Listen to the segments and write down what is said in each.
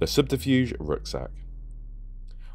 The Subterfuge Rucksack.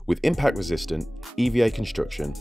With impact resistant EVA construction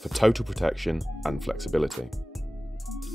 for total protection and flexibility.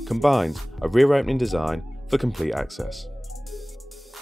Combines a rear opening design for complete access.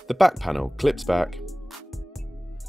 The back panel clips back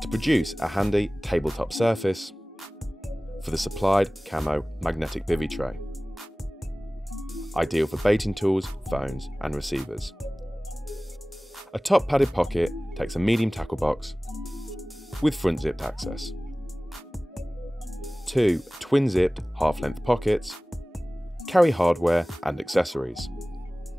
to produce a handy tabletop surface for the supplied camo magnetic bivy tray. Ideal for baiting tools, phones and receivers. A top padded pocket takes a medium tackle box with front zipped access. Two twin zipped half length pockets carry hardware and accessories.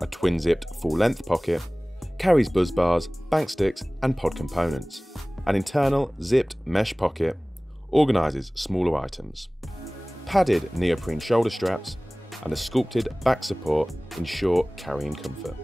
A twin zipped full length pocket carries buzz bars, bank sticks and pod components. An internal zipped mesh pocket organises smaller items. Padded neoprene shoulder straps and a sculpted back support ensure carrying comfort.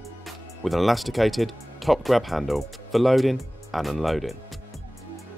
With an elasticated top grab handle for loading and unloading.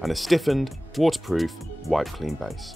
And a stiffened, waterproof, wipe clean base.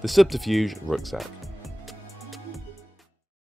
The Subterfuge Rucksack